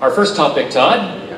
Our first topic, Todd,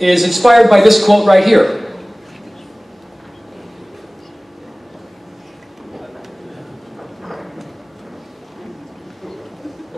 is inspired by this quote right here.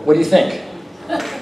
What do you think?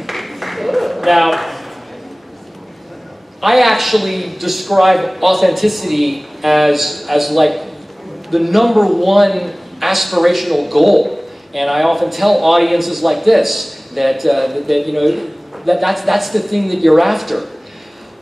Now, I actually describe authenticity as, as like the number one aspirational goal. And I often tell audiences like this that, uh, that you know, that that's, that's the thing that you're after.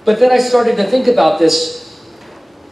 But then I started to think about this.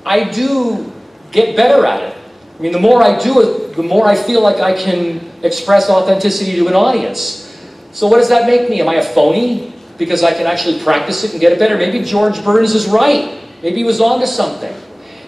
I do get better at it. I mean, the more I do it, the more I feel like I can express authenticity to an audience. So what does that make me? Am I a phony? Because I can actually practice it and get it better. Maybe George Burns is right. Maybe he was onto something.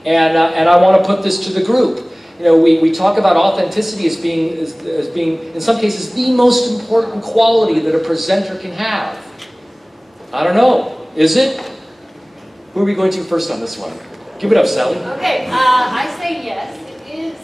And, uh, and I want to put this to the group. You know, we, we talk about authenticity as being, as, as being, in some cases, the most important quality that a presenter can have. I don't know. Is it? Who are we going to first on this one? Give it up, Sally. Okay, uh, I say yes. It is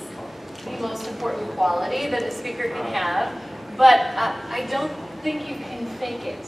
the most important quality that a speaker can have, but uh, I don't think you can fake it.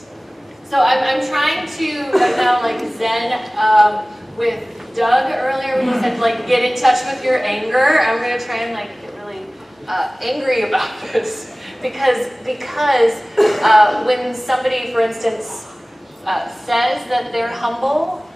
So I'm, I'm trying to right now like zen um, with Doug earlier when he said like get in touch with your anger. I'm gonna try and like get really uh, angry about this because because uh, when somebody, for instance, uh, says that they're humble,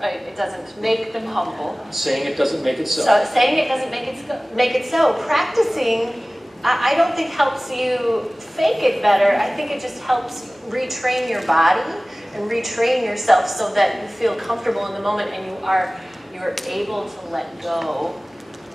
right? It doesn't make them humble. Saying it doesn't make it so. So saying it doesn't make it make it so. Practicing I, don't think helps you fake it better. I think it just helps retrain your body and retrain yourself so that you feel comfortable in the moment and you are you're able to let go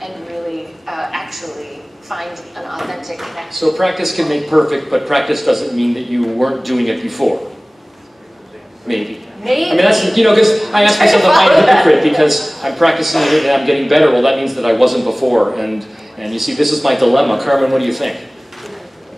and really uh, actually find an authentic connection. So practice can make perfect, but practice doesn't mean that you weren't doing it before. Maybe. Maybe. I mean, that's, you know, because I ask myself, am I a hypocrite because I'm practicing it and I'm getting better? Well, that means that I wasn't before. And, and you see, this is my dilemma. Carmen, what do you think?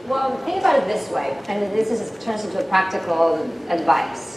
Well, think about it this way, and this is, turns into a practical advice.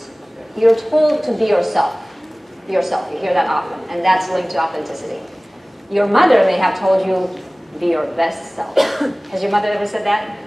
You're told to be yourself. Be yourself. You hear that often, and that's linked to authenticity. Your mother may have told you, be your best self. Has your mother ever said that?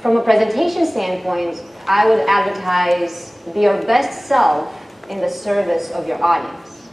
From a presentation standpoint, I would advertise be your best self in the service of your audience.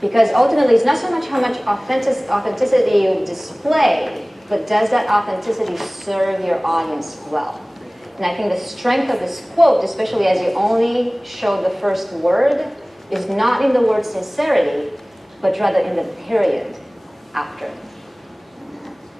Because ultimately, it's not so much how much authentic, authenticity you display, but does that authenticity serve your audience well? And I think the strength of this quote, especially as you only show the first word, is not in the word sincerity, but rather in the period after.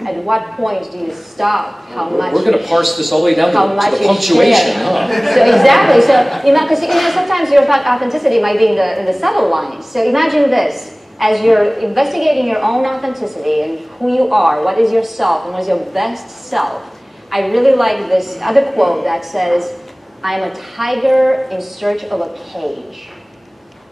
At what point do you stop? How much? We're going to parse this all the way down how to, much to the punctuation, huh? So exactly. So you know, because you know, sometimes your authenticity might be in the in the subtle lines. So imagine this: as you're investigating your own authenticity and who you are, what is yourself, and what is your best self. I really like this other quote that says, "I am a tiger in search of a cage."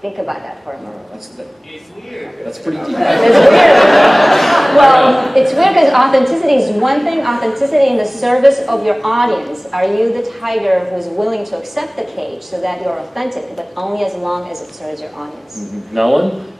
Think about that for a moment. That's, that, it's weird. that's pretty deep. It's weird. Well, it's weird because authenticity is one thing, authenticity in the service of your audience. Are you the tiger who's willing to accept the cage so that you're authentic, but only as long as it serves your audience? Mm-hmm. Nolan?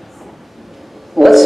Let's,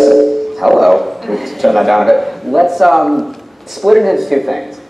hello, turn that down a bit. Let's um, split it into two things.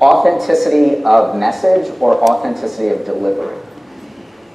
Authenticity of message or authenticity of delivery.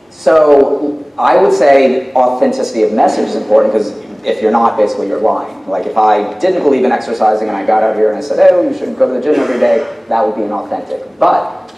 So I would say authenticity of message is important because if you're not, basically you're lying. Like if I didn't believe in exercising and I got out here and I said, oh, you should go to the gym every day, that would be inauthentic. But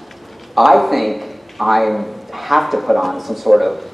I think I have to put on some sort of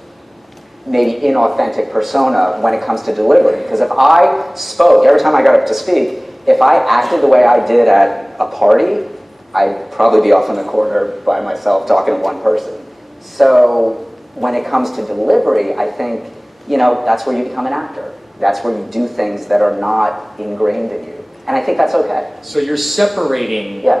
maybe inauthentic persona when it comes to delivery. Because if I spoke, every time I got up to speak, if I acted the way I did at a party, I'd probably be off in the corner by myself talking to one person. So when it comes to delivery, I think, you know, that's where you become an actor. That's where you do things that are not ingrained in you. And I think that's okay. So you're separating Yeah.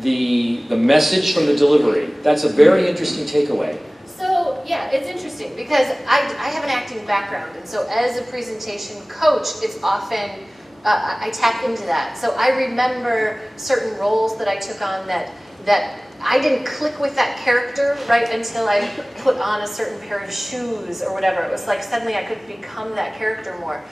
the, the message from the delivery. That's a very interesting takeaway. So yeah, it's interesting because I, I have an acting background, and so as a presentation coach, it's often uh, I tap into that. So I remember certain roles that I took on that that I didn't click with that character right until I put on a certain pair of shoes or whatever. It was like suddenly I could become that character more.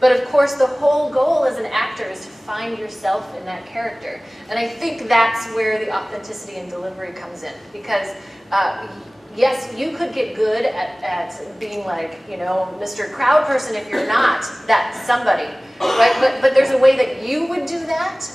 But of course, the whole goal as an actor is to find yourself in that character. And I think that's where the authenticity and delivery comes in because. Uh, yes, you could get good at, at being like, you know, Mr. Crowd person if you're not that somebody, right? But, but there's a way that you would do that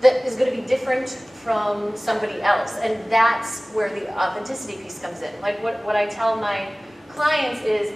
that is going to be different from somebody else. And that's where the authenticity piece comes in. Like what, what I tell my clients is,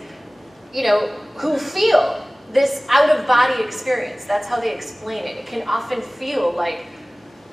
you know, who feel this out of body experience. That's how they explain it. It can often feel like,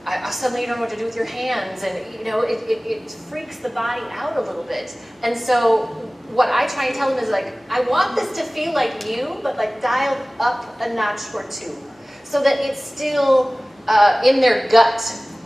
I, suddenly you don't know what to do with your hands and you know it, it, it, freaks the body out a little bit. And so what I try and tell them is like I want this to feel like you but like dialed up a notch or two so that it's still uh, in their gut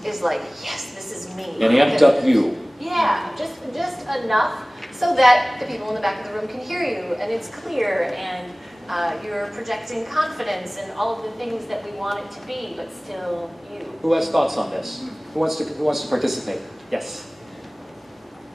is like yes this is me. And amped up you. Yeah just just enough so that the people in the back of the room can hear you and it's clear and uh, you're projecting confidence and all of the things that we want it to be, but still you. Who has thoughts on this? Who wants to, who wants to participate? Yes.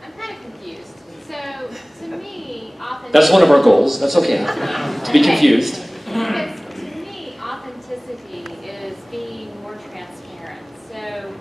I'm kind of confused. So, to me, authenticity... That's one of our goals. That's okay. to be confused. Because to me, authenticity is being more transparent. So,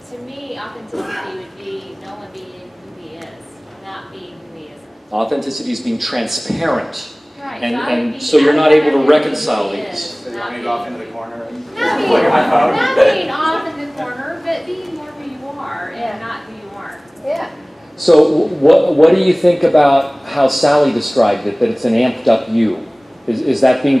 to me, authenticity would be Nolan being who he is, not being who he isn't. Authenticity is being transparent. Right. And, so and so you're not able to reconcile these. So you want off into the corner Not being, play high five? not being off in the corner, but being more who you are Yeah. and not who you aren't. Yeah. So what, what do you think about how Sally described it, that it's an amped up you? Is, is that being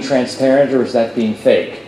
transparent or is that being fake?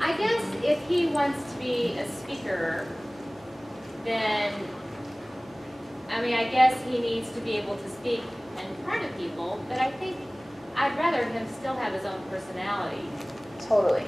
I guess if he wants to be a speaker, then, I mean, I guess he needs to be able to speak in front of people, but I think I'd rather him still have his own personality. Totally.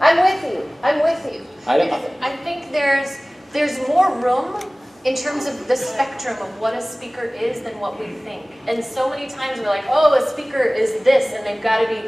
I'm with you. I'm with you. I don't- Because I think there's there's more room in terms of the spectrum of what a speaker is than what we think. And so many times we're like, oh, a speaker is this, and they've got to be,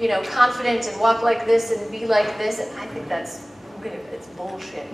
you know, confident and walk like this and be like this. And I think that's it's bullshit.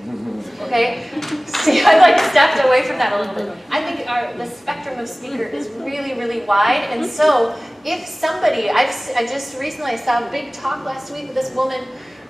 Okay? See, I like stepped away from that a little bit. I think our the spectrum of speaker is really, really wide. And so if somebody, I've I just recently I saw a big talk last week. This woman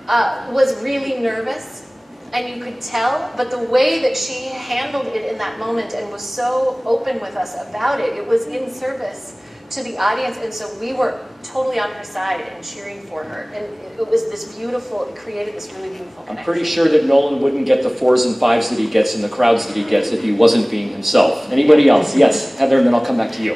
uh, was really nervous, and you could tell. But the way that she handled it in that moment and was so open with us about it, it was in service to the audience, and so we were totally on her side and cheering for her. And it, it was this beautiful. It created this really beautiful I'm pretty sure that Nolan wouldn't get the fours and fives that he gets and the crowds that he gets if he wasn't being himself. Anybody else? Yes, Heather, and then I'll come back to you.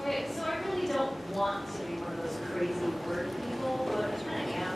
Okay, so I really don't want to be one of those crazy word people, but I kind of am.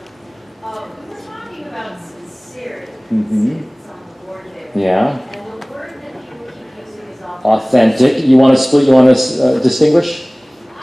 Uh, we were talking about sincerity. Mhm. It's on the board there. Yeah. And the word that people keep using is Authentic. You want to split? You want to uh, distinguish?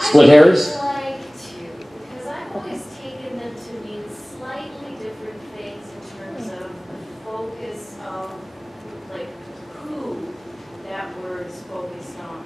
Split hairs? I like to, because I've always taken them to mean slightly different things in terms of the focus of, like, who that word is focused on.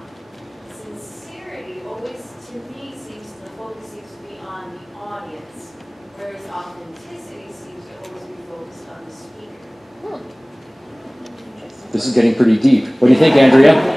Sincerity always, to me, seems, the focus seems to be on the audience, whereas authenticity seems to always be focused on the speaker. Hmm. This is getting pretty deep. What do you think, Andrea?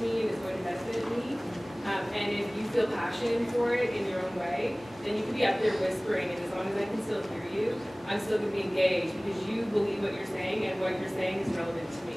Me and is going to benefit me, um, and if you feel passion for it in your own way, then you can be up there whispering, and as long as I can still hear you, I'm still going to be engaged because you believe what you're saying and what you're saying is relevant to me.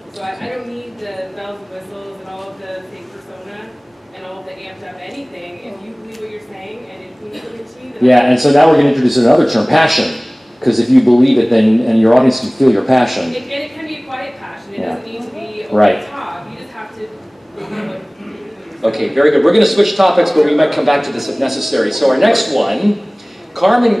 So I, I don't need the bells and whistles and all of the fake persona and all of the amped up anything. If you believe what you're saying and it means something to me, then Yeah, and so now we're going to introduce another term, passion. Because if you believe it, then and your audience can feel your passion. It, and it can be a quiet passion. It Yeah. doesn't need to be Right. the top. You just have to. believe what- Okay, very good. We're going to switch topics, but we might come back to this if necessary. So our next one, Carmen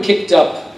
kicked up.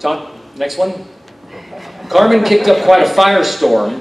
Talk. Next one. Carmen kicked up quite a firestorm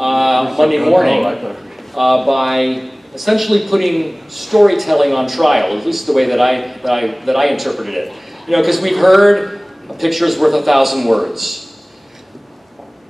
uh, Monday morning uh, by essentially putting storytelling on trial. At least the way that I that I that I interpreted it. You know, because we've heard a picture is worth a thousand words.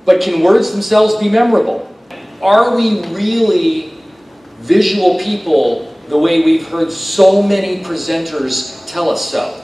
But can words themselves be memorable? are we really visual people the way we've heard so many presenters tell us so?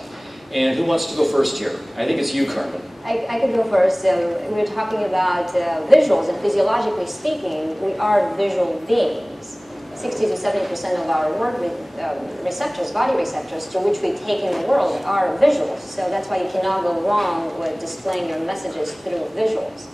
And who wants to go first here? I think it's you, Carmen. I, I could go first. Um, We're talking about uh, visuals, and physiologically speaking, we are visual beings. 60 to 70 percent of our work with um, receptors, body receptors, through which we take in the world, are visuals. So that's why you cannot go wrong with displaying your messages through visuals.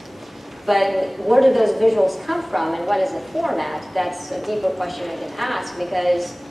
But where do those visuals come from, and what is the format? That's a deeper question we can ask because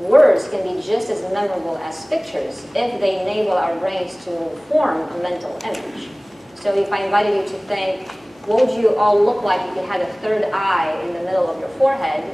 words can be just as memorable as pictures if they enable our brains to form a mental image. So if I invited you to think, what would you all look like if you had a third eye in the middle of your forehead?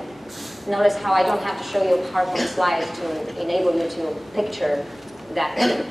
Notice how I don't have to show you a PowerPoint slide to enable you to picture that image.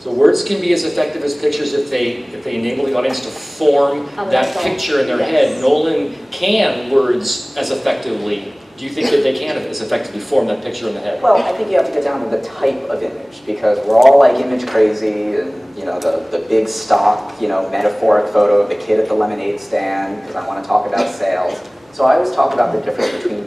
So words can be as effective as pictures if they if they enable the audience to form oh, A that mental- picture in their yes. head. Nolan can words as effectively. Do you think that they can as effectively form that picture in the head? Well, I think you have to get down to the type of image because we're all like image crazy and, you know, the, the big stock, you know, metaphoric photo of the kid at the lemonade stand because I want to talk about sales. So I always talk about the difference between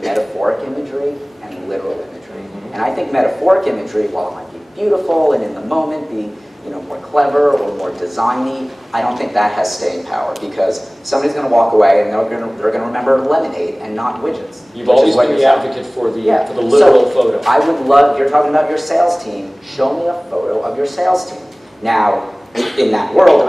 metaphoric imagery and literal imagery. Mm-hmm. And I think metaphoric imagery, while it might be beautiful and in the moment be, you know, more clever or more designy, I don't think that has staying power because somebody's going to walk away and they're going to, they're going to remember lemonade and not widgets. You've always been the advocate for the Yeah. for the literal So, photo. I would love, you're talking about your sales team, show me a photo of your sales team. Now, in that world,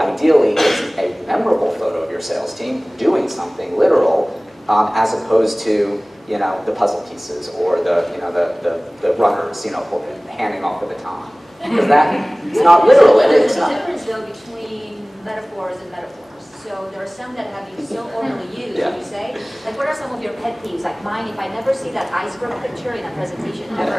ideally, it's a memorable photo of your sales team doing something literal, um, as opposed to, you know, the puzzle pieces or the, you know, the, the, the runners, you know, handing off the baton. Because that, it's not literal, it is There's a not. difference though between metaphors and metaphors. So there are some that have been so overly used, Yeah. you say? Like what are some of your pet peeves? Like mine, if I never see that iceberg picture in a presentation ever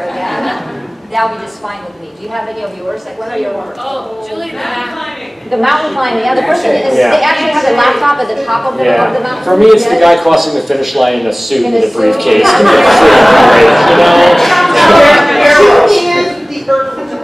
again, that would be just fine with me. Do you have any of yours? Like what are your words? Oh, Julie, the climbing. The mountain climbing, yeah, the person is, Yeah. they actually have a laptop at the top of the, of the mountain. For me, it's the guy crossing the finish line in a suit In with a a suit. briefcase. Give me a freaking break, you know?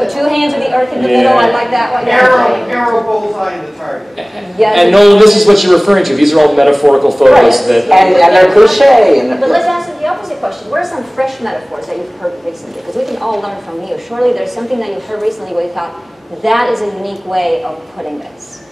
The two hands with the earth in the middle, I Yeah. like that one. Arrow, arrow bullseye in the target. Yes. And Nolan, this is what you're referring to. These are all metaphorical photos that. And, and they're cliche and. But let's answer the opposite question. What are some fresh metaphors that you've heard recently? Because we can all learn from you. Surely there's something that you've heard recently where you thought, that is a unique way of putting this.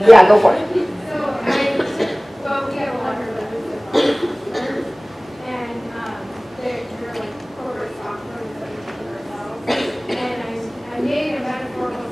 Yeah, go for it. So I, well, we have a lot of and, um, they're, like corporate software ourselves. And I, I made a metaphorical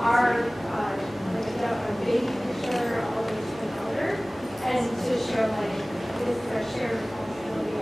our, uh, like a, a baby picture all the way to elder. And to show like, this is our shared responsibility,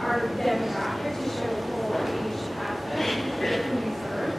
our demographic, to show the whole age aspect of who we serve.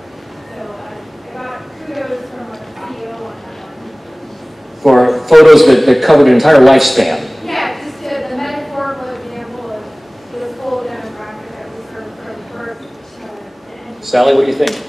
So, uh, I got kudos from our CEO on that one. For photos that, that covered an entire lifespan. Yeah, just uh, the metaphorical example of the full demographic that we serve from birth to. Sally, what do you think?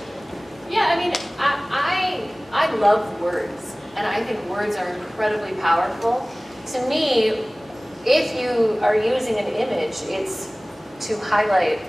Yeah, I mean, I, I, I love words, and I think words are incredibly powerful. To me, if you are using an image, it's to highlight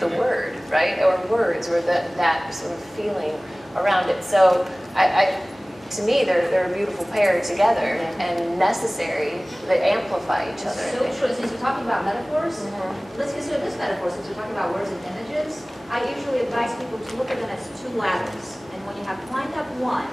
the word, right? Or words, or that, that sort of feeling around it. So I, I, to me, they're, they're a beautiful pair together and necessary. They amplify each other. So true, since you're talking about metaphors, Mhm. let's consider this metaphor, since we're talking about words and images. I usually advise people to look at them as two ladders. And when you have climbed up one,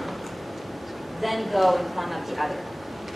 then go and climb up the other.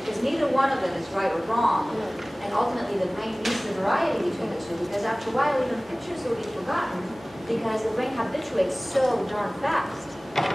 Because neither one of them is right or wrong. And ultimately, the brain needs the variety between the two, because after a while, even pictures will be forgotten, because the brain habituates so darn fast.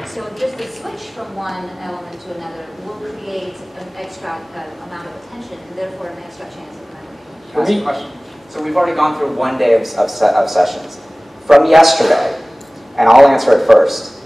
So just the switch from one element to another will create an extra uh, amount of attention, and therefore an extra chance of memory. I ask a question? So we've already gone through one day of, of, of sessions. From yesterday, and I'll answer it first,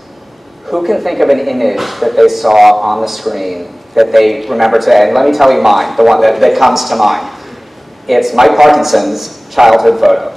who can think of an image that they saw on the screen that they remember today? And let me tell you mine, the one that, that comes to mind. It's Mike Parkinson's childhood photo.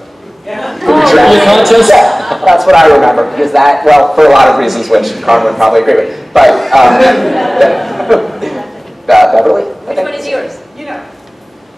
Trivia contest? Yeah, that's what I remember, because that, well, for a lot of reasons, which Carmen would probably agree with. But, um, uh, Beverly? Which one is yours? You know,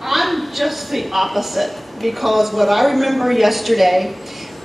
I'm just the opposite because what I remember yesterday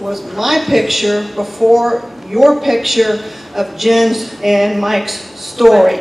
was my picture before your picture of Jen's and Mike's story.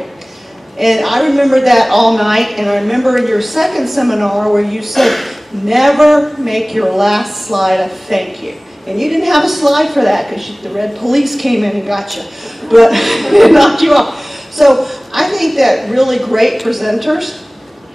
And I remember that all night, and I remember in your second seminar where you said, never make your last slide a thank you. And you didn't have a slide for that because the red police came in and got you, but it knocked you off. So I think that really great presenters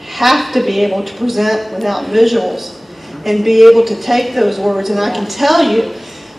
have to be able to present without visuals and be able to take those words. And I can tell you,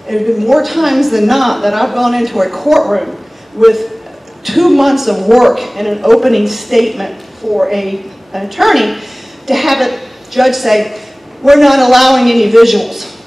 there have been more times than not that I've gone into a courtroom with two months of work and an opening statement for a, an attorney to have a judge say, we're not allowing any visuals.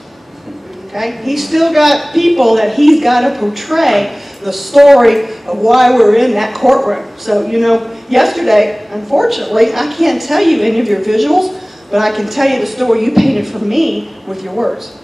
Okay? He's still got people that he's got to portray the story of why we're in that courtroom. So, you know, yesterday, unfortunately, I can't tell you any of your visuals, but I can tell you the story you painted for me with your words.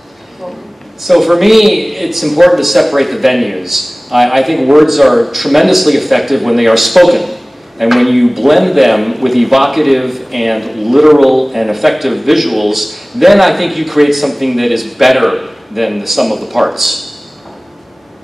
So for me, it's important to separate the venues. I, I think words are tremendously effective when they are spoken. And when you blend them with evocative and literal and effective visuals, then I think you create something that is better than the sum of the parts.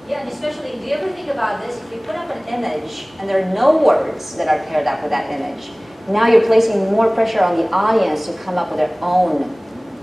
Yeah, and especially, do you ever think about this? If you put up an image and there are no words that are paired up with that image, now you're placing more pressure on the audience to come up with their own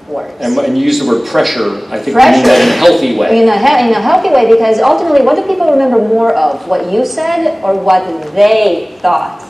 words. And, and you use the word pressure, I think you mean that in a healthy way. In a, he- in a healthy way, because ultimately, what do people remember more of? What you said or what they thought?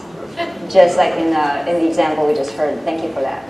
Just like in, uh, in the example we just heard. Thank you for that.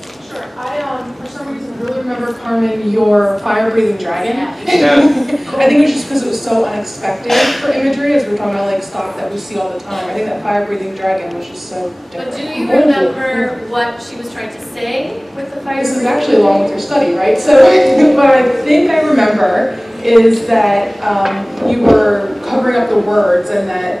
Sure. I, um, for some reason, really remember, Carmen, your fire-breathing dragon. I think it's just because it was so unexpected for imagery, as we're talking about like stock that we see all the time. I think that fire-breathing dragon was just so different. But do you remember what she was trying to say with the fire? This is actually along with your study, right? So what I think I remember is that um, you were covering up the words and that,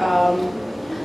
um,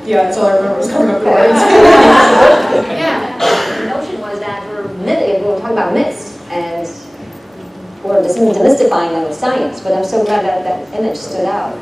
yeah, that's all I remember was covering up the words. Yeah. The notion was that we're, myth- we were talking about myths and just demystifying them with science, but I'm so glad that that image stood out.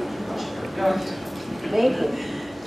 Thank you.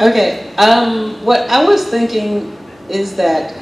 Okay, um, what I was thinking is that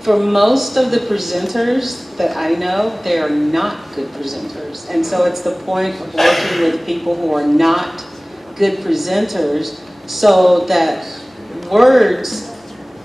for most of the presenters that I know, they are not good presenters. And so it's the point of working with people who are not good presenters so that words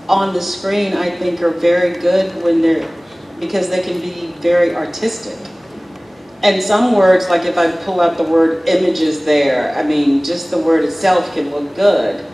on the screen, I think, are very good when they're, because they can be very artistic. And some words, like if I pull out the word images there, I mean, just the word itself can look good,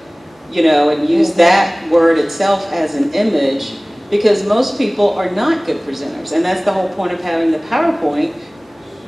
you know, and use mm-hmm. that word itself as an image, because most people are not good presenters. And that's the whole point of having the PowerPoint,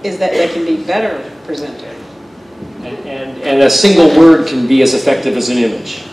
is that they can be better presenters. And, and, and a single word can be as effective as an image.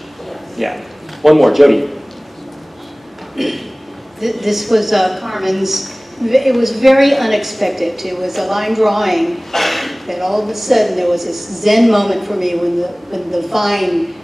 Yeah. One more, Jody. Th- This was uh, Carmen's, it was very unexpected. It was a line drawing that all of a sudden there was this zen moment for me when the, when the vine,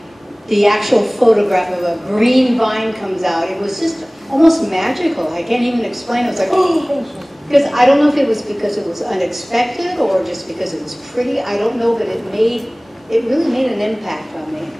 the actual photograph of a green vine comes out. It was just almost magical. I can't even explain. I was like, oh, because I don't know if it was because it was unexpected or just because it was pretty. I don't know, but it made, it really made an impact on me.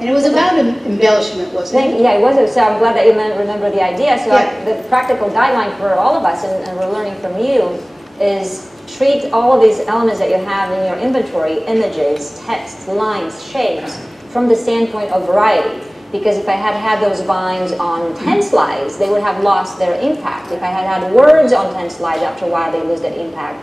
And it was about em- embellishment, wasn't it? yeah, it was, so I'm glad that you remember the idea. So I- the practical guideline for all of us, and, and we're learning from you, is treat all of these elements that you have in your inventory, images, text, lines, shapes, from the standpoint of variety. Because if I had had those vines on 10 slides, they would have lost their impact. If I had had words on 10 slides, after a while, they lose that impact.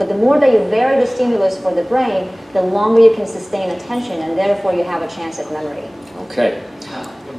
But the more that you vary the stimulus for the brain, the longer you can sustain attention, and therefore you have a chance at memory. Okay.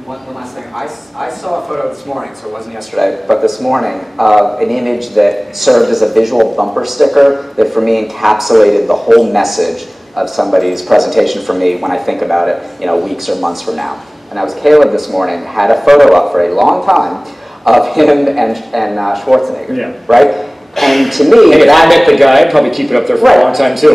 One, one last thing. I, s- I saw a photo this morning, so it wasn't yesterday, but this morning, of an image that served as a visual bumper sticker that for me encapsulated the whole message of somebody's presentation for me when I think about it, you know, weeks or months from now. And that was Caleb this morning, had a photo up for a long time of him and, and uh, Schwarzenegger, Yeah. right? And to me, Hey, if I that, met the guy, I'd probably keep it up there for Right. a long time too.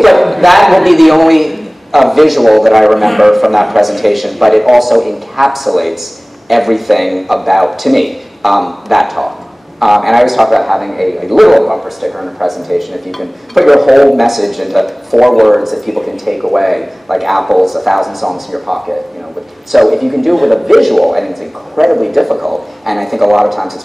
but that will be the only uh, visual that I remember from that presentation, but it also encapsulates everything about, to me, um, that talk. Um, and I always talk about having a, a literal bumper sticker in a presentation. If you can put your whole message into four words that people can take away, like Apple's A Thousand Songs in Your Pocket. You know, with, so if you can do it with a visual, I think it's incredibly difficult, and I think a lot of times it's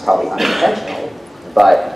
probably unintentional, but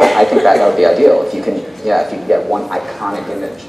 I think that, that would be ideal. If you can, yeah, if you can get one iconic image.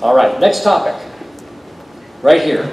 All right, next topic. Right here.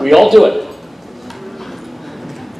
We all do it.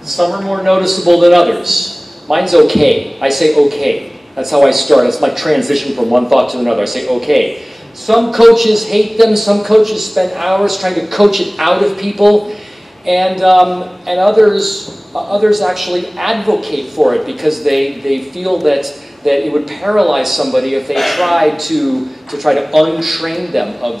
Some are more noticeable than others. Mine's okay. I say okay. That's how I start. It's my transition from one thought to another. I say okay. Some coaches hate them. Some coaches spend hours trying to coach it out of people. And, um, and others, uh, others actually advocate for it because they, they feel that, that it would paralyze somebody if they tried to, to try to untrain them of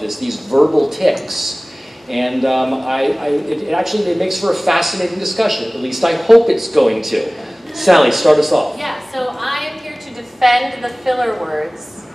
this, these verbal tics. And um, I, I, it, it actually it makes for a fascinating discussion. At least I hope it's going to. Sally, start us off. Yeah, so I am here to defend the filler words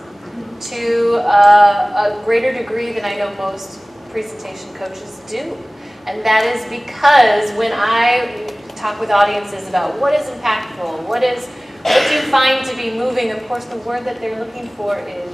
to uh, a greater degree than I know most presentation coaches do. And that is because when I talk with audiences about what is impactful, what is what do you find to be moving, of course the word that they're looking for is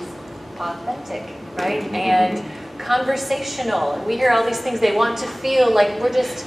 authentic, right? And conversational. And we hear all these things they want to feel like we're just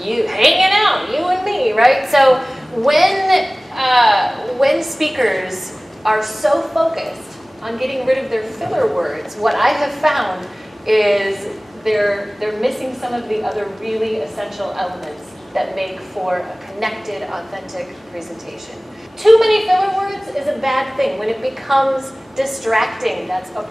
you hanging out, you and me, right? So when uh, when speakers are so focused on getting rid of their filler words, what I have found is they're they're missing some of the other really essential elements that make for a connected, authentic presentation. Too many filler words is a bad thing. When it becomes distracting, that's a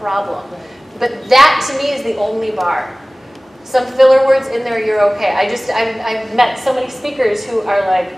problem. But that to me is the only bar. Some filler words in there, you're okay. I just, I've, I've met so many speakers who are like,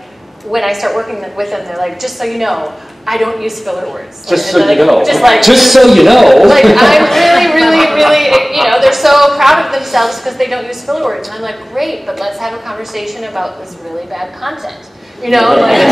when I start working with them, they're like, just so you know, I don't use filler words. Just And so like, you know. Just like, Just so you know. like I'm really, really, really, you know, they're so proud of themselves because they don't use filler words. And I'm like, great, but let's have a conversation about this really bad content. You know, like,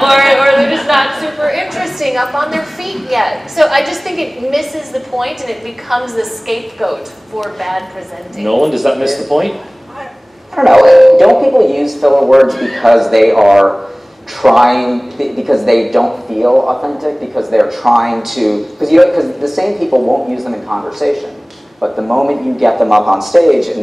or, or they're just not super interesting up on their feet yet. So I just think it misses the point and it becomes the scapegoat for bad presenting. Nolan, does that miss the point? I don't know. Don't people use filler words because they are trying, because they don't feel authentic, because they're trying to, because you know, because the same people won't use them in conversation. But the moment you get them up on stage and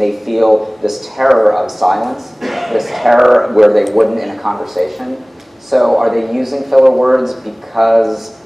they feel this terror of silence, this terror where they wouldn't in a conversation. So are they using filler words because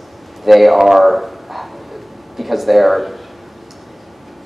they are, because they're,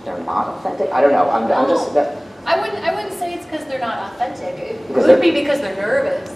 they're not authentic? I don't know. I'm, I'm just, that, I wouldn't, I wouldn't say it's because they're not authentic. It could be because they're nervous,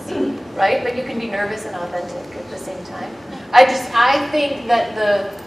right? But you can be nervous and authentic at the same time. I just, I think that the,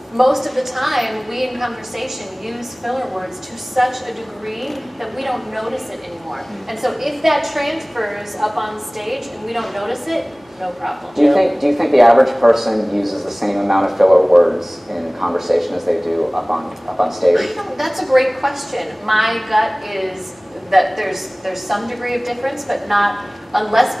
most of the time, we in conversation use filler words to such a degree that we don't notice it anymore. Mm. And so if that transfers up on stage and we don't notice it, no problem. Do you think do you think the average person uses the same amount of filler words in conversation as they do up on up on stage? That's a great question. My gut is that there's there's some degree of difference, but not unless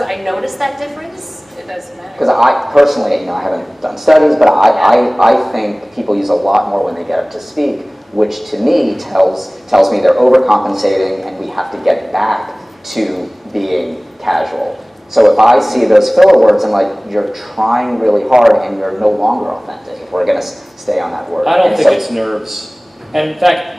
I notice that difference, it doesn't matter. Because I personally, you know, I haven't done studies, but I, I, I think people use a lot more when they get up to speak, which to me tells tells me they're overcompensating and we have to get back to being casual. So if I see those filler words, I'm like, you're trying really hard and you're no longer authentic if we're going to stay on that word. I don't And think so- it's nerves. And in fact,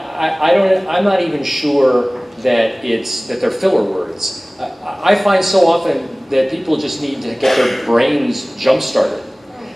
I, I don't, I'm not even sure that it's, that they're filler words. I, I find so often that people just need to get their brains jump-started.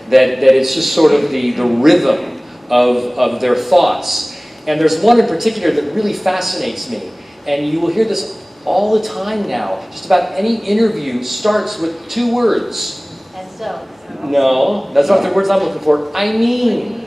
That, that it's just sort of the, the rhythm of, of their thoughts. And there's one in particular that really fascinates me. And you will hear this all the time now. Just about any interview starts with two words. And so, No, that's not the words I'm looking for. I mean.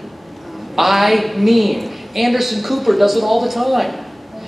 I mean. Anderson Cooper does it all the time.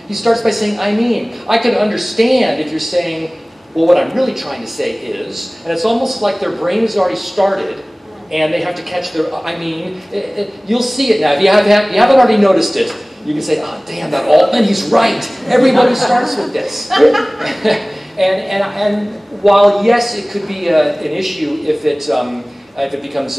He starts by saying, I mean. I can understand if you're saying, well, what I'm really trying to say is, and it's almost like their brain has already started and they have to catch their, I mean, it, it- you'll see it now. If you, have, you haven't already noticed it, you can say, oh, damn, that Altman, he's right. Everybody starts with this. and, and, and while, yes, it could be a, an issue if it, um, if it becomes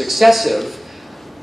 excessive,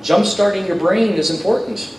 jump-starting your brain is important.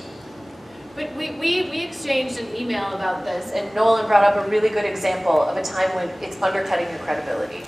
But we, we, we exchanged an email about this, and Nolan brought up a really good example of a time when it's undercutting your credibility.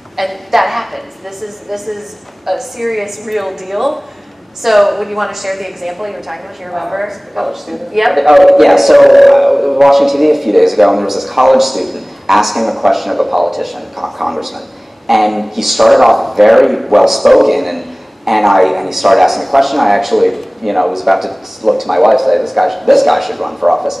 And that happens. This is, this is a serious, real deal. So would you want to share the example you were talking about? Do you remember? College student? Yep. Oh, yeah, so uh, I was watching TV a few days ago, and there was this college student asking a question of a politician, co- congressman. And he started off very well spoken, and And I, and he started asking a question, I actually, you know, was about to look to my wife, and say, this guy, this guy should run for office.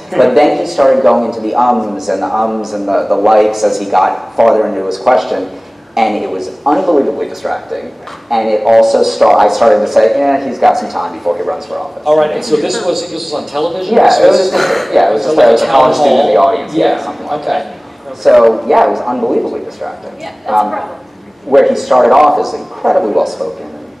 But then he started going into the ums and the ums and the, the likes as he got farther into his question, and it was unbelievably distracting. And it also start, I started to say, yeah, he's got some time before he runs for office. All right, and so this was, this was on television? Yeah, This it was just, yeah, it was just like a, it was a college student in the audience, yeah, Yeah, something like okay. that. So, yeah, it was unbelievably distracting. Yeah, that's Um, a problem. Where he started off is incredibly well-spoken and,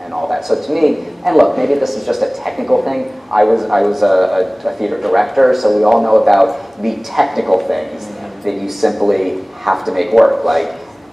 and all that. So to me, and look, maybe this is just a technical thing. I was, I was a, a, a theater director, so we all know about the technical things that you simply have to make work. Like,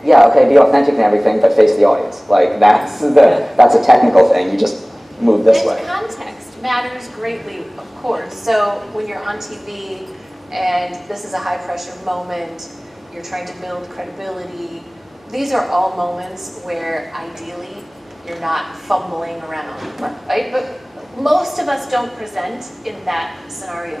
yeah, okay, be authentic and everything, but face the audience. Like, that's the, that's a technical thing. You just move this And way. context matters greatly, of course. So when you're on TV and this is a high-pressure moment, you're trying to build credibility, these are all moments where ideally you're not fumbling around, right? But most of us don't present in that scenario.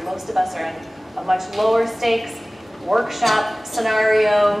Most of us are in a much lower stakes workshop scenario.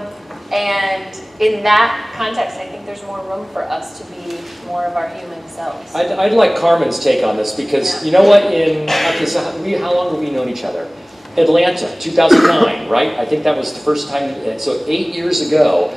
And in that context, I think there's more room for us to be more of our human selves. I'd, I'd like Carmen's take on this because you know what? In okay, so how, we, how long have we known each other? Atlanta, 2009, right? I think that was the first time. So eight years ago,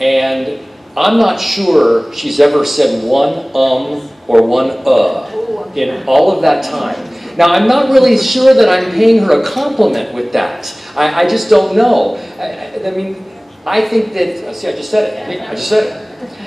and I'm not sure she's ever said one um or one uh in all of that time. Now I'm not really sure that I'm paying her a compliment with that. I, I just don't know. I- I mean, I think that uh, see, I just said it. I just said it.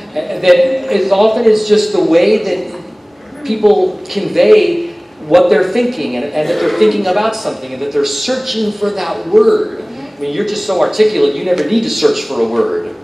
Uh, that as often as just the way that people convey what they're thinking and, and that they're thinking about something and that they're searching for that word. I mean, you're just so articulate, you never need to search for a word.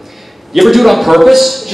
You ever do it on purpose?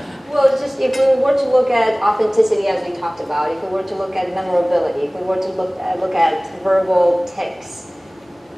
Well, just if we were to look at authenticity as we talked about, if we were to look at memorability, if we were to look at, look at verbal tics,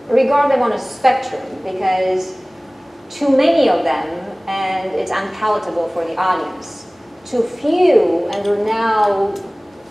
regard them on a spectrum because too many of them and it's unpalatable for the audience. Too few and we're now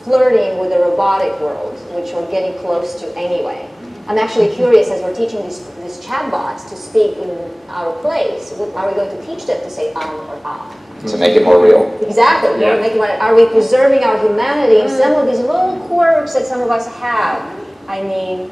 flirting with the robotic world, which we're getting close to anyway. I'm actually curious as we're teaching these, these chatbots to speak in our place, are we going to teach them to say um or ah? To make it more real. Exactly. Yeah. We're making, are we preserving our humanity and some of these little quirks that some of us have? I mean,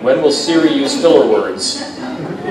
when will Siri use filler words?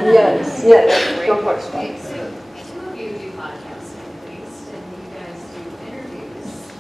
Yes, yes. Go for it. Okay, so two of you do podcasting at least, and you guys do interviews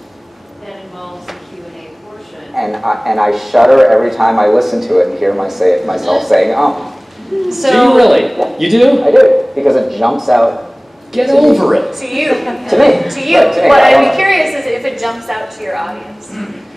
that involves a Q and A portion. And I, and I shudder every time I listen to it and hear my say, myself saying, um. do you really? You do? I do, because it jumps out Get to me. over it. To you. To me. To you. Right, to me. What I I'd be curious is if it jumps out to your audience. I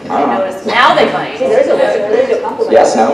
I don't know. noticed, now they might. See, there's a, there's a compliment. Yes, no?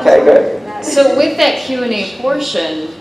Okay, good. So with that Q and A portion,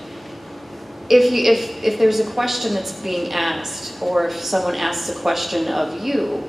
if you, if, if there's a question that's being asked, or if someone asks a question of you,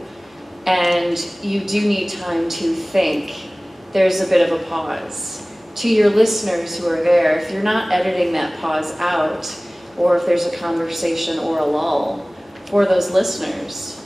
and you do need time to think, there's a bit of a pause. To your listeners who are there, if you're not editing that pause out, or if there's a conversation or a lull, for those listeners,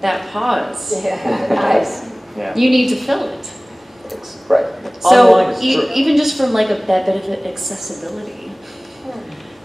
that pause, Yeah, nice. Yeah. you need to fill it. It's, right. So e- even just from like a that bit of accessibility,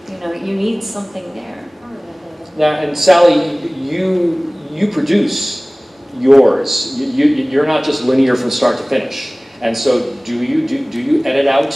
you know, you need something there. Now, and Sally, you you produce yours. You, you you're not just linear from start to finish. And so, do you do do you edit out?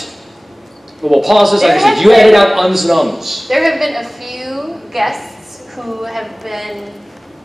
Well, pauses. Like I said, do you edit out uns and ums? There have been a few guests who have been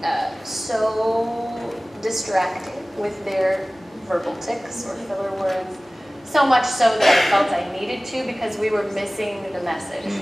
uh, so distracted with their verbal tics or filler words, so much so that I felt I needed to because we were missing the message.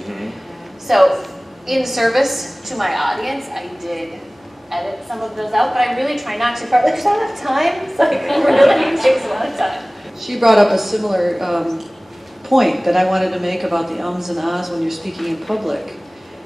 So, in service to my audience, I did edit some of those out, but I really try not to, partly because I don't have time. It's like, really, takes a lot of time. She brought up a similar um, point that I wanted to make about the ums and ahs when you're speaking in public.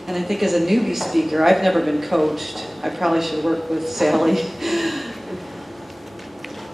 And I think as a newbie speaker, I've never been coached. I probably should work with Sally.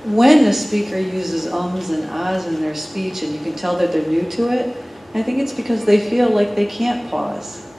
When a speaker uses ums and ahs in their speech and you can tell that they're new to it, I think it's because they feel like they can't pause.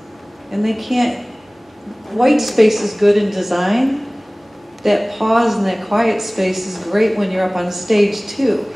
And they can't, white space is good in design. That pause and that quiet space is great when you're up on stage too.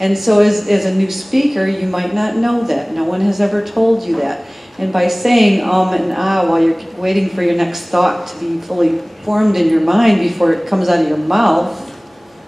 And so as, as a new speaker, you might not know that. No one has ever told you that. And by saying um and ah while you're waiting for your next thought to be fully formed in your mind before it comes out of your mouth,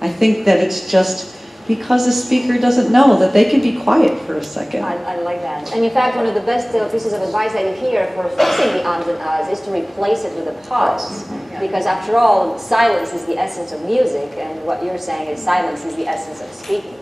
I think that it's just because the speaker doesn't know that they can be quiet for a second. I, I like that. And in fact, one of the best uh, pieces of advice that you hear for fixing the ums and ahs is to replace it with a pause. Because after all, silence is the essence of music, and what you're saying is silence is the essence of speaking.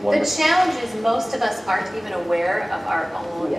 The challenge is most of us aren't even aware of our own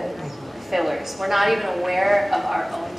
fillers. We're not even aware of our own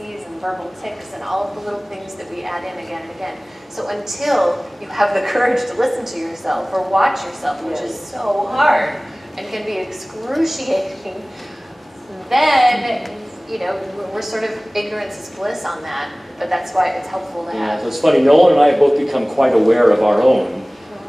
and verbal tics and all of the little things that we add in again and again. So until you have the courage to listen to yourself or watch yourself, which is so hard and can be excruciating, then, you know, we're- sort of ignorance is bliss on that, but that's why it's helpful to Yeah, have. it's funny, Nolan and I have both become quite aware of our own.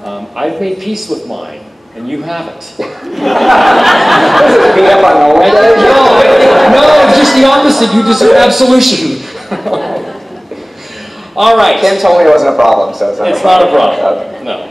Um, I've made peace with mine, and you haven't. Beat up on Nolan? No, no, it's just the opposite. You deserve absolution. All right. Kim told me it wasn't a problem, so it's not. It's not a problem. No.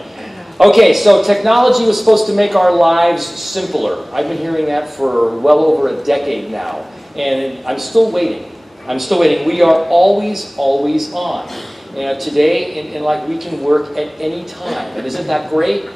Okay, so technology was supposed to make our lives simpler. I've been hearing that for well over a decade now, and I'm still waiting. I'm still waiting. We are always, always on. And today, and, and like we can work at any time. And isn't that great?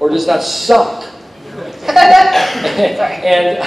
Or does that suck? And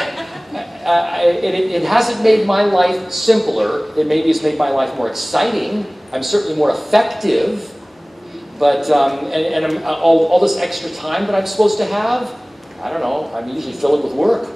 uh, it, it hasn't made my life simpler. It maybe has made my life more exciting. I'm certainly more effective. But, um, and, and I'm, all, all this extra time that I'm supposed to have, I don't know, I'm usually fill it with work.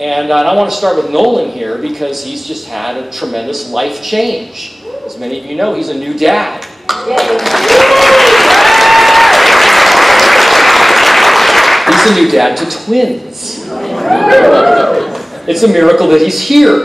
And, uh, and I want to start with Nolan here because he's just had a tremendous life change. As many of you know, he's a new dad. A new dad to twins. It's a miracle that he's here.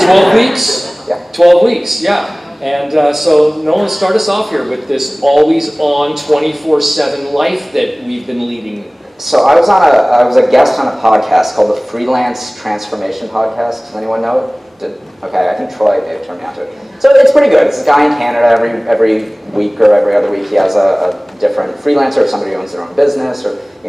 12 weeks? 12 weeks, yeah. And uh, so Nolan, start us off here with this always on 24-7 life that we've been leading. So I was on a I was a guest on a podcast called the Freelance Transformation Podcast. Does anyone know it? Did, okay, I think Troy may have turned me on to it. So it's pretty good. It's a guy in Canada every every week or every other week. He has a, a different freelancer or somebody who owns their own business or you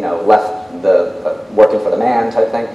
know left the uh, working for the man type thing.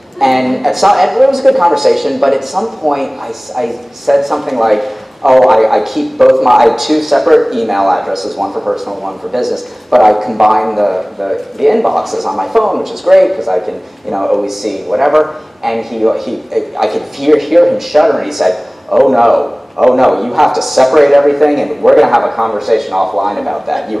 And at some, it was a good conversation, but at some point I said something like, oh, I, I keep both my, I two separate email addresses, one for personal, one for business, but I combine the, the, the inboxes on my phone, which is great because I can, you know, always see whatever. And he, he, I could hear, hear him shudder and he said, oh no, oh no, you have to separate everything and we're going to have a conversation offline about that. You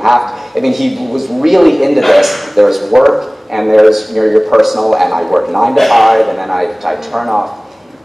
have to, I mean, he was really into this. There's work and there's your, your personal and I work nine to five and then I, I turn off.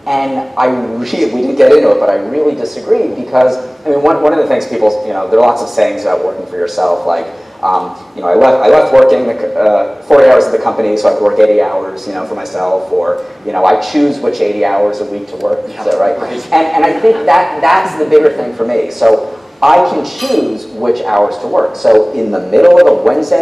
And I really, we didn't get into it, but I really disagree because, I mean, one, one of the things people, you know, there are lots of sayings about working for yourself, like, um, you know, I left, I left working the, uh, 40 hours at the company so I could work 80 hours, you know, for myself, or, you know, I choose which 80 hours a week to work, is that right? And, and I think that, that's the bigger thing for me. So I can choose which hours to work. So in the middle of a Wednesday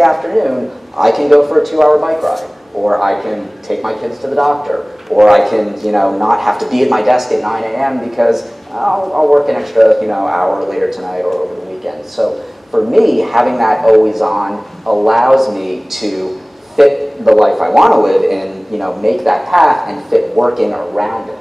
afternoon, I can go for a two-hour bike ride, or I can take my kids to the doctor, or I can, you know, not have to be at my desk at 9 a.m. because I'll, I'll work an extra, you know, hour later tonight or over the weekend. So for me, having that always on allows me to fit the life I want to live in, you know, make that path and fit working around it.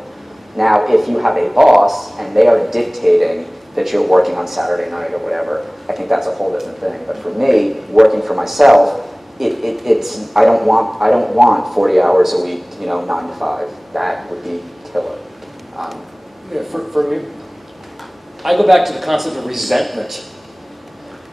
Now, if you have a boss and they are dictating that you're working on Saturday night or whatever, I think that's a whole different thing. But for me, working for myself, it, it, it's I don't want I don't want 40 hours a week, you know, nine to five. That would be killer. Um, Yeah, for, for me, I go back to the concept of resentment.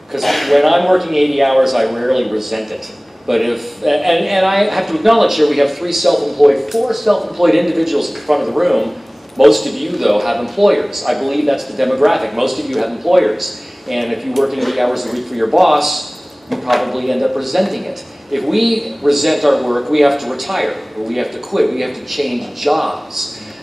Because when I'm working 80 hours, I rarely resent it. But if, and, and I have to acknowledge here, we have three self-employed, four self-employed individuals in front of the room. Most of you, though, have employers. I believe that's the demographic. Most of you have employers. And if you're working 80 hours a week for your boss, you probably end up resenting it. If we resent our work, we have to retire, or we have to quit, we have to change jobs.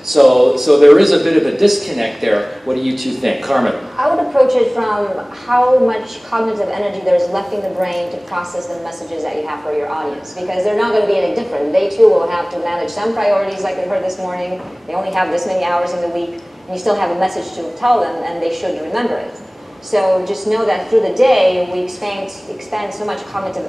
So, so there is a bit of a disconnect there. What do you two think? Carmen? I would approach it from how much cognitive energy there's left in the brain to process the messages that you have for your audience. Because they're not going to be any different. They too will have to manage some priorities like we heard this morning. They only have this many hours in the week. And you still have a message to tell them and they should remember it. So just know that through the day, we expand, expand so much cognitive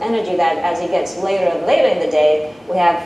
energy that as it gets later and later in the day, we have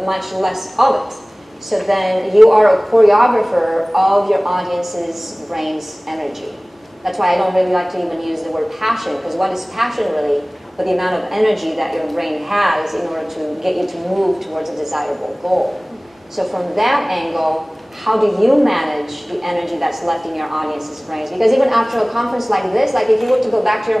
much less of it. So then you are a choreographer of your audience's brain's energy. That's why I don't really like to even use the word passion, because what is passion really? But the amount of energy that your brain has in order to get you to move towards a desirable goal. So from that angle, how do you manage the energy that's left in your audience's brains? Because even after a conference like this, like if you were to go back to your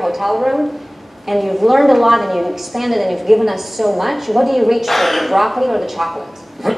hotel room and you've learned a lot and you've expanded and you've given us so much, what do you reach for, the broccoli or the chocolate? Are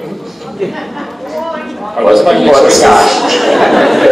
those my Looking the sky.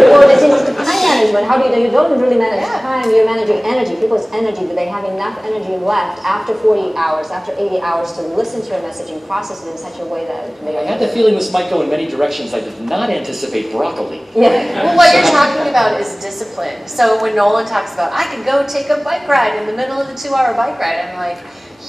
Well, it's, it's time management. How do you, you don't really manage time, you're managing energy, people's energy. Do they have enough energy left after 40 hours, after 80 hours to listen to your message and process it in such a way that they I had the feeling this might go in many directions. I did not anticipate broccoli. Yeah. Well, what you're talking about is discipline. So when Nolan talks about, I can go take a bike ride in the middle of the two-hour bike ride, I'm like,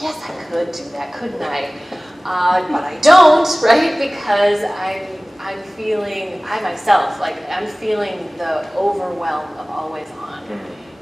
yes, I could do that, couldn't I? Uh, but I don't, right? Because I'm, I'm feeling, I myself, like I'm feeling the overwhelm of always on.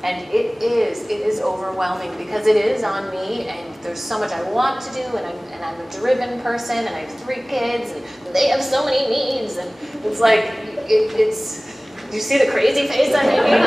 And it is, it is overwhelming because it is on me and there's so much I want to do and I'm, and I'm a driven person and I have three kids and they have so many needs and it's like, it, it's, do you see the crazy face I'm making?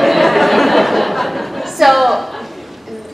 so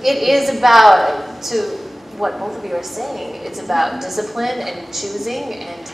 it is about, to what both of you are saying, it's about discipline and choosing and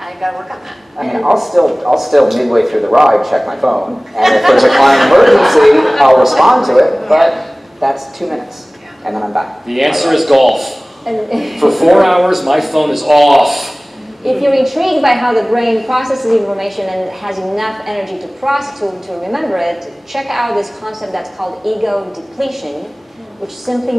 I gotta work on that. I mean, I'll still, I'll still midway through the ride check my phone, and if there's a client emergency, I'll respond to it, but that's two minutes, and then I'm back. The answer is golf. For four hours, my phone is off. If you're intrigued by how the brain processes information and has enough energy to process to, to remember it, check out this concept that's called ego depletion, which simply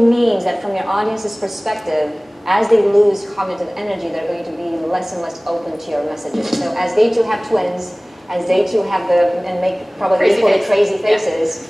means that from your audience's perspective, as they lose cognitive energy, they're going to be less and less open to your messages. So as they too have twins, as they too have the, and make probably Crazy equally face. crazy faces,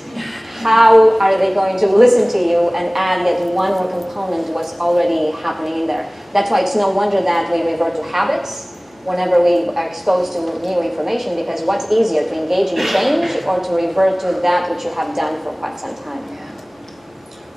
how are they going to listen to you and add yet one more component to what's already happening in there? That's why it's no wonder that we revert to habits whenever we are exposed to new information because what's easier, to engage in change or to revert to that which you have done for quite some time?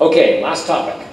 Okay, last topic.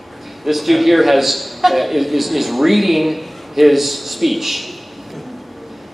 This dude here has, uh, is, is reading his speech.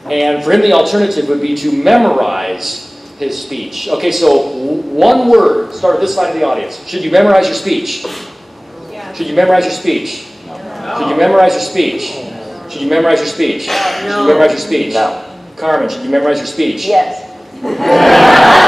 And for him, the alternative would be to memorize his speech. Okay, so one word, start at this side of the audience. Should you memorize your speech? Should you memorize your speech? No. Should you memorize your speech? Should you memorize your speech? Should you memorize your speech? No. Carmen, should you memorize your speech? Yes.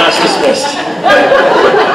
Class dismissed.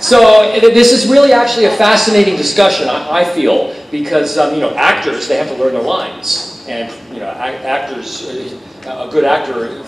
So this is really actually a fascinating discussion, I I feel, because um, you know actors they have to learn their lines, and you know ac- actors, uh, a good actor,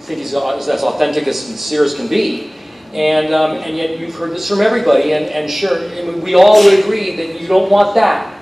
think he's au- as authentic as sincere as can be, and um, and yet you've heard this from everybody, and and sure, I mean, we all would agree that you don't want that.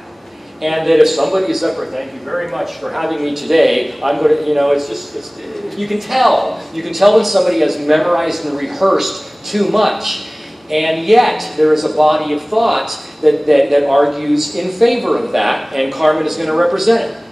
And that if somebody is up for, thank you very much for having me today, I'm going to, you know, it's just, it's, you can tell. You can tell when somebody has memorized and rehearsed too much. And yet, there is a body of thought that, that, that argues in favor of that, and Carmen is going to represent it.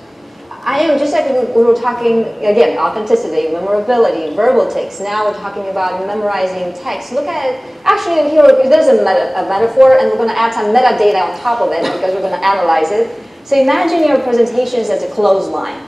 I am, just like we we were talking, again, authenticity, memorability, verbal tics. Now we're talking about memorizing text. Look at it. Actually, here, there's a, meta, a metaphor, and we're going to add some metadata on top of it because we're going to analyze it. So imagine your presentations as a clothesline,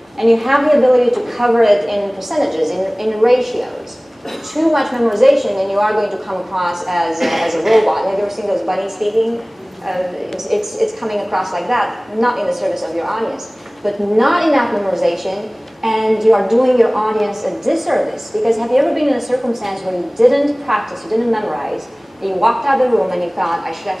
and you have the ability to cover it in percentages, in, in ratios. Too much memorization, and you are going to come across as, as a robot. Have you ever seen those bunnies speaking? Uh, it's, it's, it's coming across like that, not in the service of your audience but not enough memorization, and you are doing your audience a disservice. Because have you ever been in a circumstance where you didn't practice, you didn't memorize, you walked out of the room and you thought, I should have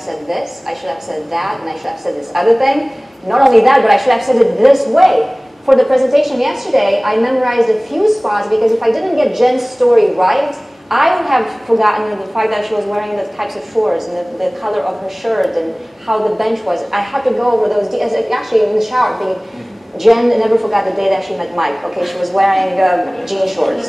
said this, I should have said that, and I should have said this other thing? Not only that, but I should have said it this way. For the presentation yesterday, I memorized a few spots because if I didn't get Jen's story right, I would have forgotten the fact that she was wearing the types of shorts and the, the color of her shirt and how the bench was. I had to go over those details. Actually, in the shower, thinking, Jen never forgot the day that she met Mike. Okay, she was wearing um, jean shorts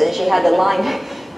and she had the line.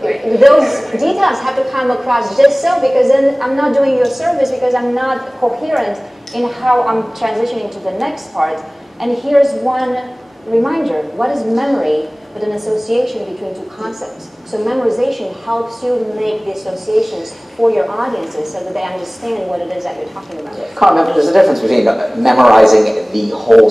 Those details have to come across just so because then I'm not doing you a service because I'm not coherent in how I'm transitioning to the next part. And here's one reminder. What is memory but an association between two concepts. So memorization helps you make the associations for your audiences so that they understand what it is that you're talking about. Carmen, there's a difference between memorizing the whole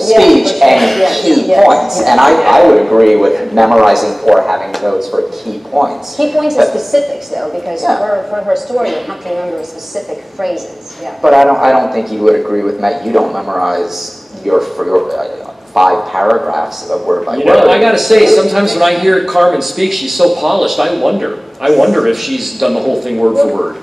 speech for sure. and Yes, key yes, points. yes, And I. I would agree with memorizing or having notes for key points. Key points are specifics though, because Yeah. for, for her story, you have to remember specific phrases, yeah. But I don't, I don't think you would agree with Matt, you don't memorize your, for your uh, five paragraphs of word by You word. know, I gotta say, sometimes when I hear Carmen speak, she's so polished, I wonder. I wonder if she's done the whole thing word for word.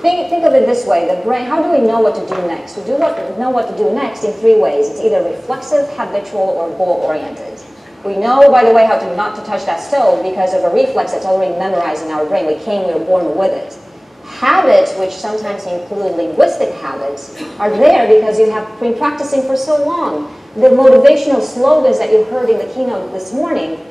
Think, think of it this way, the brain, how do we know what to do next? We do what, know what to do next in three ways. It's either reflexive, habitual, or goal-oriented. We know, by the way, how to not to touch that stove because of a reflex that's already memorized in our brain. We came, we were born with it. Habits, which sometimes include linguistic habits, are there because you have been practicing for so long. The motivational slogans that you heard in the keynote this morning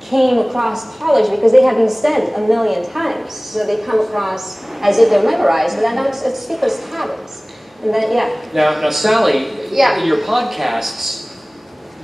came across polished because they have been said a million times. So they come across as if they're memorized, but I know it's, it's speakers' habits. And then, yeah. Now, now Sally, Yeah. in your podcasts,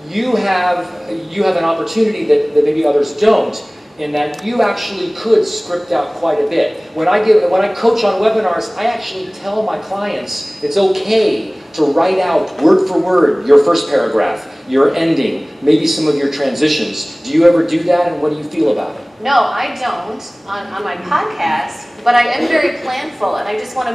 you have, you have an opportunity that, that maybe others don't, in that you actually could script out quite a bit. When I give, when I coach on webinars, I actually tell my clients it's okay to write out word for word your first paragraph, your ending, maybe some of your transitions. Do you ever do that, and what do you feel about it? No, I don't on, on my podcast, but I am very planful, and I just want to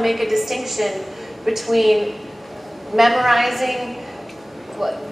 make a distinction between memorizing,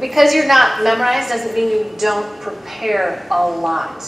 because you're not memorized doesn't mean you don't prepare a lot.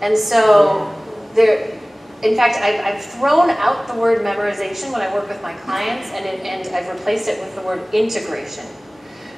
And so there, in fact, I've, I've thrown out the word memorization when I work with my clients, and, it, and I've replaced it with the word integration.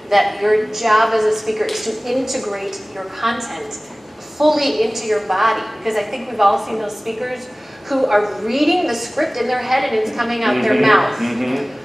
That your job as a speaker is to integrate your content fully into your body. Because I think we've all seen those speakers who are reading the script in their head and it's coming out their Mhm, mouth. mhm.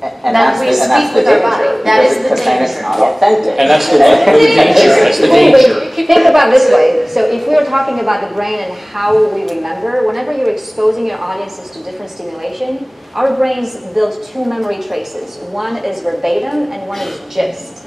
And That we the, speak the with our body. That because is it- the because danger. Not authentic. And that's the, the danger, that's the danger. Think about this way. So if we are talking about the brain and how we remember, whenever you're exposing your audiences to different stimulation, our brains build two memory traces. One is verbatim and one is gist.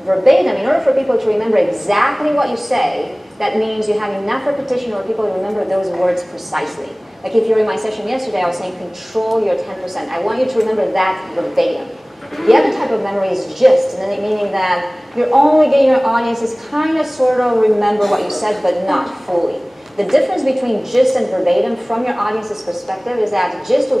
Verbatim, in order for people to remember exactly what you say, that means you have enough repetition where people remember those words precisely. Like if you're in my session yesterday, I was saying control your 10%. I want you to remember that verbatim. The other type of memory is gist, and meaning that you're only getting your audience audiences kind of sort of remember what you said, but not fully. The difference between gist and verbatim from your audience's perspective is that gist will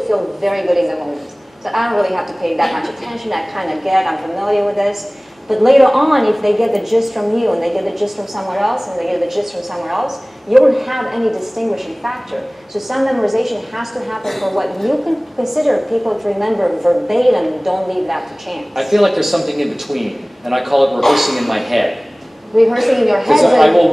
feel very good in the moment. So I don't really have to pay that much attention. I kind of get, I'm familiar with this. But later on, if they get the gist from you and they get the gist from somewhere else and they get the gist from somewhere else, you won't have any distinguishing factor. So some memorization has to happen for what you can consider people to remember verbatim. Don't leave that to chance. I feel like there's something in between, and I call it rehearsing in my head. Rehearsing in your head. Because I will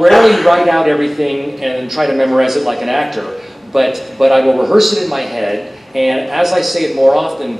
rarely write out everything and try to memorize it like an actor, but, but I will rehearse it in my head, and as I say it more often,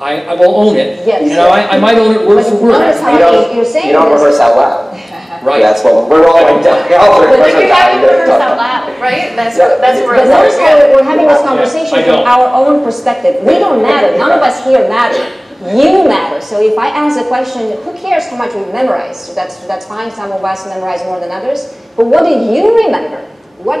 I, I will own it. Yes. You know, I, I might own it word for word. Notice how You don't, you're saying you don't this. rehearse out loud. Right. That's what we're all, we're But rehearsing you're having out rehearse out loud. loud, right? That's, Yeah. that's where But it's notice how we're having this conversation I from don't. our own perspective. We don't matter. None of us here matter. You matter. So if I ask a question, who cares how much we memorize? That's, that's fine. Some of us memorize more than others. But what do you remember? What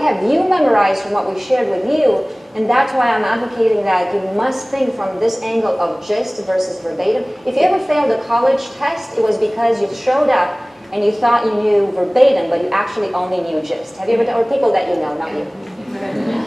have you memorized from what we shared with you? And that's why I'm advocating that you must think from this angle of gist versus verbatim. If you ever failed a college test, it was because you showed up and you thought you knew verbatim, but you actually only knew gist. Have you ever done, or people that you know, not you.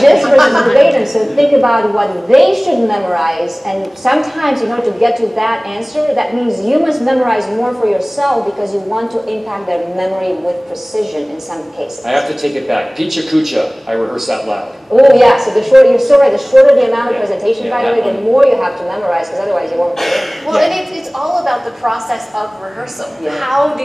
Gist versus verbatim, so think about what they should memorize, and sometimes in order to get to that answer, that means you must memorize more for yourself because you want to impact their memory with precision in some cases. I have to take it back. Pecha Kucha, I rehearse that loud. Oh yeah, so the shorter, you're so right, the shorter the amount of Yeah, presentation, yeah, by the that way, the more you have to memorize, because otherwise you won't get in. Well, and it's, it's all about the process of rehearsal. Yeah. How do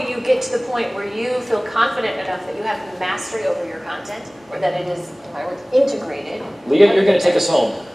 you get to the point where you feel confident enough that you have mastery over your content, or that it is, in my integrated? Leah, you're going to take us home.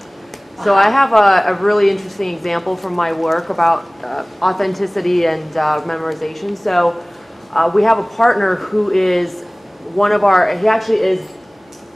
So I have a, a really interesting example from my work about uh, authenticity and uh, memorization. So uh, we have a partner who is one of our, he actually is,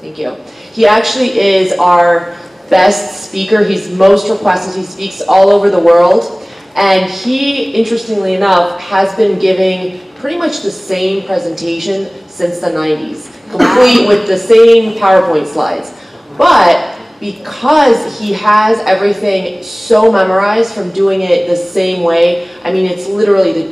Thank you. He actually is our best speaker. He's most requested. He speaks all over the world. And he, interestingly enough, has been giving pretty much the same presentation since the 90s. Complete with the same PowerPoint slides. But because he has everything so memorized from doing it the same way, I mean, it's literally the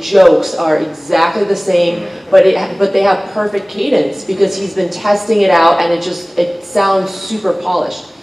jokes are exactly the same, but it, but they have perfect cadence because he's been testing it out and it just, it sounds super polished.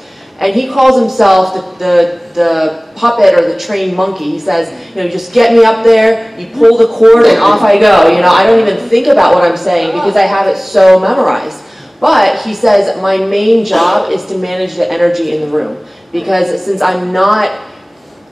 And he calls himself the, the, the puppet or the trained monkey. He says, you know, just get me up there, you pull the cord and off I go. You know, I don't even think about what I'm saying because I have it so memorized. But he says, my main job is to manage the energy in the room. Because since I'm not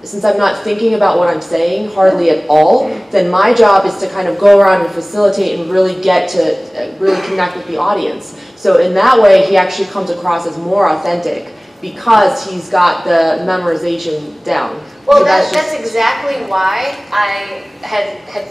since I'm not thinking about what I'm saying hardly at all, then my job is to kind of go around and facilitate and really get to uh, really connect with the audience. So in that way, he actually comes across as more authentic because he's got the memorization down. Well, So that, just- that's exactly why I had, had,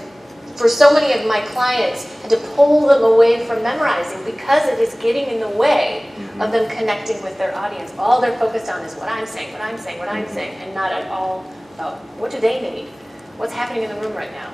for so many of my clients, had to pull them away from memorizing because it is getting in the way mm-hmm. of them connecting with their audience. All they're focused on is what I'm saying, what I'm saying, what I'm mm-hmm. saying, and not at all about what do they need? What's happening in the room right now?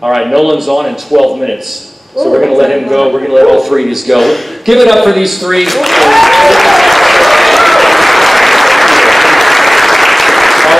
All right, Nolan's on in 12 minutes. So we're going to let him go. We're going to let all three of these go. Give it up for these three. All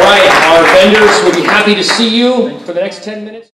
right, our vendors will be happy to see you for the next 10 minutes.